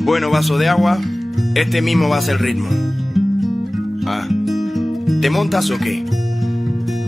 Bueno, vaso de agua, este mismo va a ser el ritmo. Ah, ¿te montas o qué?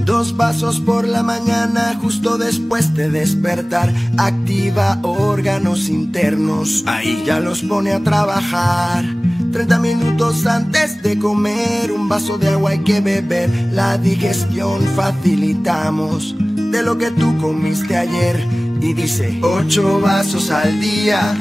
Dos vasos por la mañana justo después de despertar. Activa órganos internos, ahí. Ya los pone a trabajar. 30 minutos antes de comer un vaso de agua hay que beber. La digestión facilitamos de lo que tú comiste ayer. Y dice, ocho vasos al día.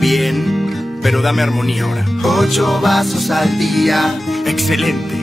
Bien, pero dame armonía ahora Ocho vasos al día Excelente,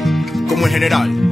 como en general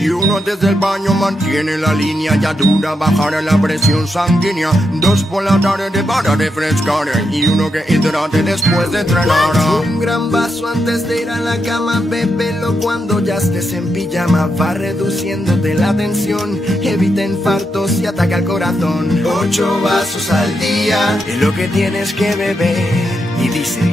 y uno desde el baño mantiene la línea ya dura, bajar la presión sanguínea. Dos por la tarde para refrescar y uno que hidrate después de entrenar. Un gran vaso antes de ir a la cama, bébelo cuando ya estés en pijama. Va reduciéndote la tensión, evita infartos y ataca el corazón. Ocho vasos al día es lo que tienes que beber. Dice,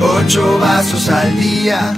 ocho vasos al día.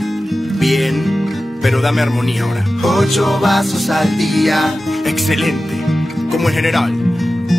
Bien pero dame armonía ahora. Ocho vasos al día. Excelente, como en general.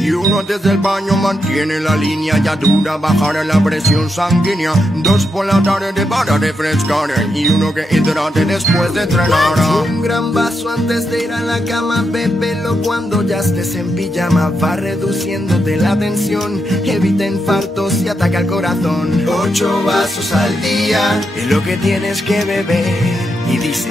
Y uno desde el baño mantiene la línea ya dura, bajar la presión sanguínea. Dos por la tarde para refrescar y uno que hidrate después de entrenar. Un gran vaso antes de ir a la cama, bébelo cuando ya estés en pijama. Va reduciéndote la tensión, evita infartos y ataca el corazón. Ocho vasos al día es lo que tienes que beber y dice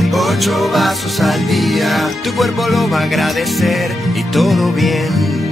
ocho vasos al día, tu cuerpo lo va a agradecer y todo bien.